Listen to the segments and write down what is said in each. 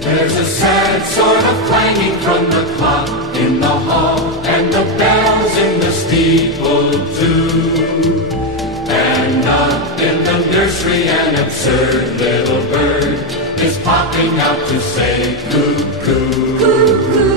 There's a sad sort of clanging from the clock in the hall, and the bells in the steeple too. And up in the nursery, an absurd little bird is popping out to say cuckoo.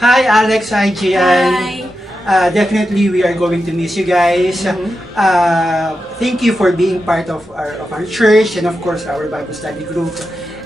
Hi Alex, hi Gian. Hi. Uh, definitely we are going to miss you guys. Uh, thank you for being part of our, of our church and of course our Bible study group.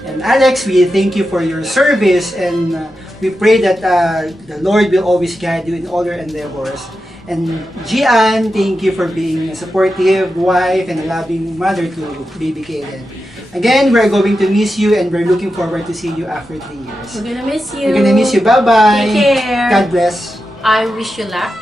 And Alex, we thank you for your service and uh, we pray that uh, the Lord will always guide you in all your endeavors. And Gee Ann, thank you for being a supportive wife and a loving mother to baby Kaden. Again, we're going to miss you and we're looking forward to see you after three years. We're gonna miss you. We're gonna miss you. Bye-bye. Take care. God bless. I wish you luck.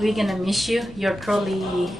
We're gonna miss you. You're truly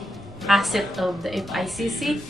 asset of the FICC.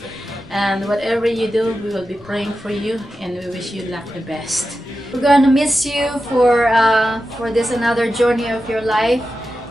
And whatever you do, we will be praying for you and we wish you luck the best. We're gonna miss you for uh, for this another journey of your life.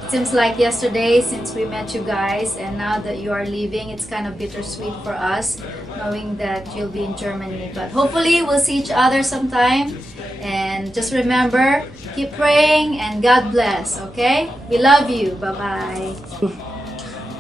Seems like yesterday since we met you guys, and now that you are leaving, it's kind of bittersweet for us, knowing that you'll be in Germany. But hopefully, we'll see each other sometime. And just remember, keep praying, and God bless. Okay? We love you. Bye bye.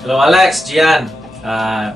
Hello Alex, Gian. Ah,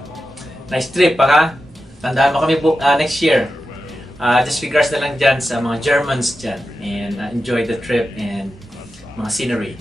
nice trip ha. Tandaan mo kami ah, next year. Ah, just regards na lang dyan sa mga Germans dyan. And ah, enjoy the trip and mga scenery.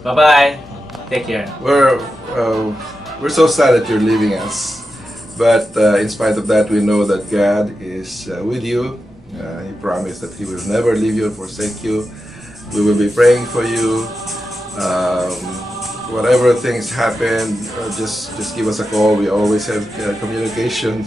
Okay. Bye-bye. Take care. We're uh, we're so sad that you're leaving us, but uh, in spite of that, we know that God is uh, with you. Uh, he promised that He will never leave you or forsake you. We will be praying for you. Um, whatever things happen, uh, just just give us a call. We always have uh, communication.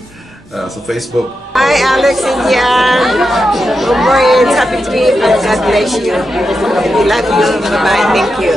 Uh, so Facebook. Hi, Alex and Jan. Congrats, happy trip, and God bless you. We love you. Bye-bye. Thank you.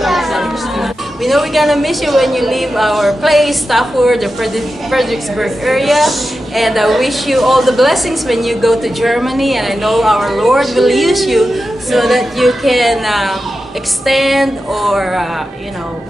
We know we're gonna miss you when you leave our place, Stafford, the Fredericksburg area. And I wish you all the blessings when you go to Germany. And I know our Lord will use you so that you can uh, extend or, uh, you know,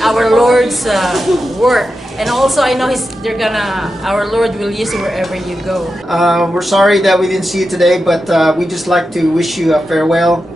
our Lord's uh, work. And also, I know he's, they're gonna, our Lord will use you wherever you go. Uh, we're sorry that we didn't see you today, but uh, we just like to wish you a farewell,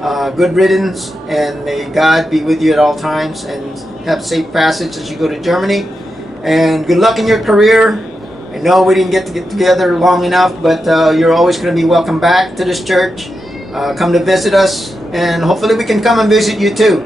uh, good riddance, and may God be with you at all times and have safe passage as you go to Germany. And good luck in your career. I know we didn't get to get together long enough, but uh, you're always going to be welcome back to this church. Uh, come to visit us, and hopefully we can come and visit you too.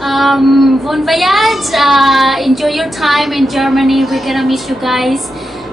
Um, bon voyage. Uh, enjoy your time in Germany. We're gonna miss you guys.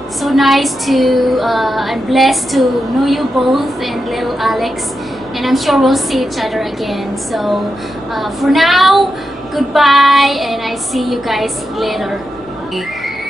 So nice to uh, and blessed to know you both and little Alex. And I'm sure we'll see each other again. So uh, for now, goodbye, and I see you guys later.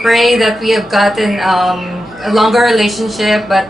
pray that we have gotten um, a longer relationship, but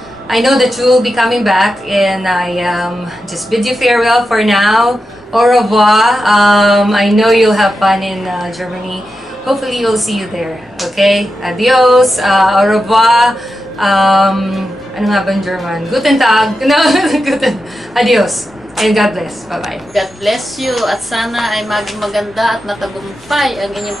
I know that you will be coming back, and I um, just bid you farewell for now. Au revoir. Um, I know you'll have fun in uh, Germany. Hopefully, we'll see you there. Okay? Adios. Uh, au revoir. Um, ano nga ba in German? Guten Tag. No, guten. Adios. And God bless. Bye-bye. God bless you at sana ay maging maganda at matagumpay ang inyong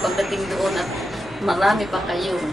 pagdating doon at marami pa kayong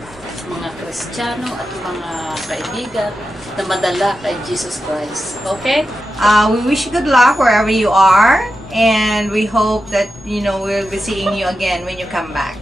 mga Kristiyano at mga kaibigan na madala kay Jesus Christ. Okay? Uh, we wish you good luck wherever you are, and we hope that you know we'll be seeing you again when you come back.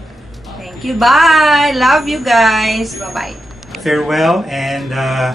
Thank you. Bye. Love you guys. Bye bye. farewell and uh,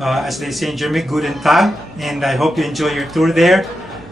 uh, as they say in German, guten Tag. And I hope you enjoy your tour there,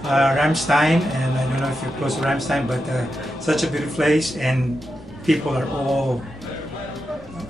uh, Ramstein. And I don't know if you're close to Ramstein, but uh, such a beautiful place and people are all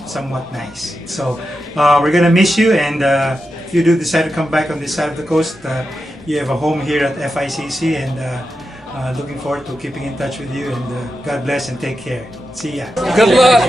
somewhat nice. So uh, we're gonna miss you. And uh, if you do decide to come back on this side of the coast, uh, you have a home here at FICC and. Uh, uh, looking forward to keeping in touch with you and uh, God bless and take care. See ya. Good luck.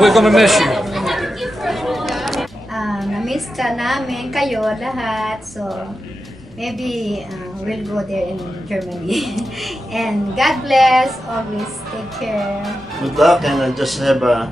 We're gonna miss you. Ah, na-miss ka namin kayo lahat. So, maybe uh, we'll go there in Germany. and God bless. Always take care. good luck and uh, just have a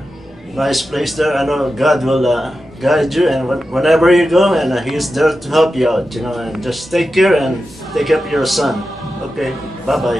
nice place there. I know God will uh, guide you and whenever you go and uh, He's there to help you out, you know, and just take care and take care of your son. Okay, bye-bye.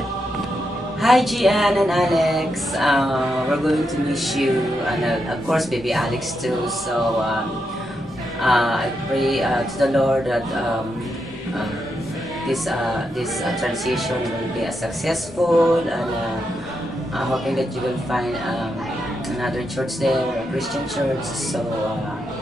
Hi, Gee Ann and Alex. Uh, we're going to miss you, and uh, of course, baby Alex too. So um, uh, I pray uh, to the Lord that um, uh, this this transition will be a successful, and uh, hoping that you will find um, another church there, a Christian church. So. Uh,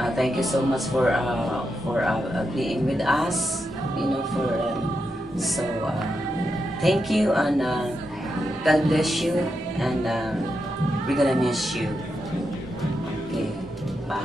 uh, thank you so much for uh, for uh, uh, being with us. You know, for um, so uh, thank you and uh, God bless you and uh, we're gonna miss you. Okay, bye.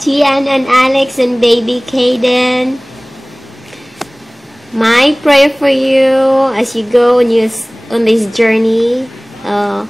Tian and Alex and baby Kaden. My prayer for you as you go on, you, on this journey, uh,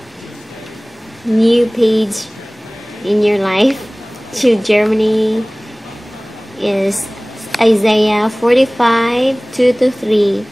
new page in your life to Germany is Isaiah 45 2 to 3.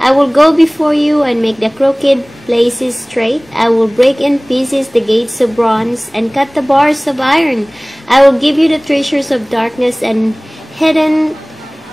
I will go before you and make the crooked places straight. I will break in pieces the gates of bronze and cut the bars of iron. I will give you the treasures of darkness and hidden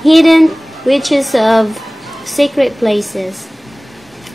hidden riches of secret places.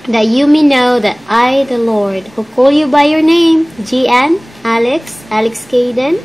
That you may know that I, the Lord, who call you by your name, Gee Ann, Alex, Alex Caden,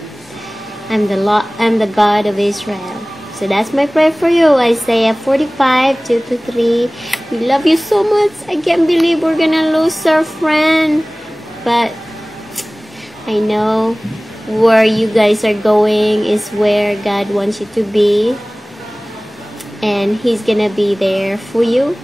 I'm the Lo- I'm the God of Israel. So that's my prayer for you. Isaiah 45, 2 to 3. We love you so much. I can't believe we're gonna lose our friend. But I know where you guys are going is where God wants you to be. And He's gonna be there for you.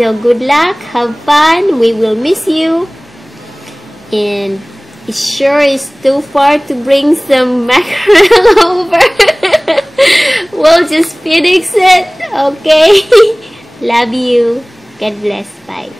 So good luck, have fun. We will miss you. And it sure is too far to bring some mackerel over. we'll just Phoenix it, okay? Love you. God bless. Bye.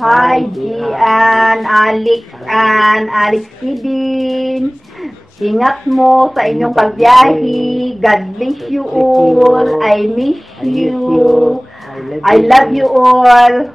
Hi, Gian, Alex, and Alex. Ingat mo sa inyong pagbiyahe. God bless you all. I miss you. I love you all.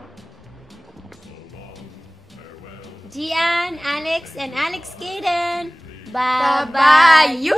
Gee Ann, Alex, and Alex Kaden. Bye-bye, Bye-bye. you.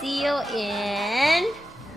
See you in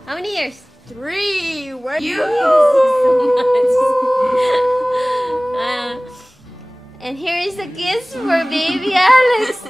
how many years? Three. Where You. you? Uh, and here is a kiss for baby Alex.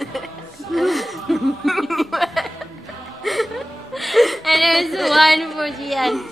and there's one for Gee Ann.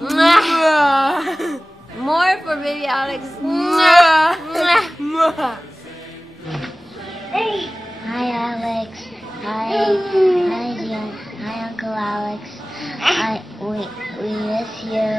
Mwah. More for baby Alex. Mwah. Mwah. Hey. Hi, Alex. Hi. Hi, Gee Ann. Hi, Uncle Alex. I we we miss you.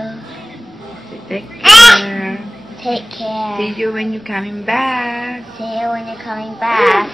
Take ah! care. Take care. See you when you're coming back. See you when you're coming back.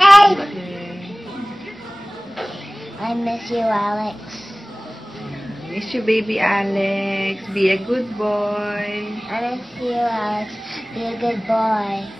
Okay. I miss you, Alex. Miss you, baby Alex. Be a good boy. I miss you, Alex. Be a good boy.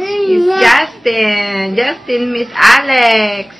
It's Justin. Justin, Miss Alex.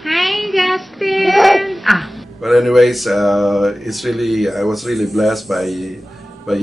Hi, Justin. Ah. But anyways, uh, it's really I was really blessed by by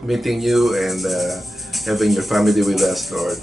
meeting you and uh, having your family with us, Lord,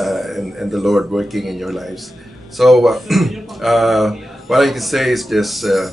uh, and and the Lord working in your lives. So uh, uh, what I can say is just uh,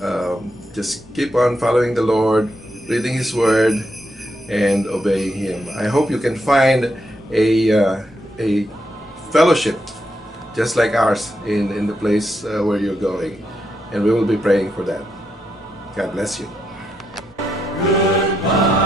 um, just keep on following the Lord, reading His Word, and obeying Him. I hope you can find a uh, a fellowship just like ours in, in the place uh, where you're going. And we will be praying for that. God bless you. Goodbye.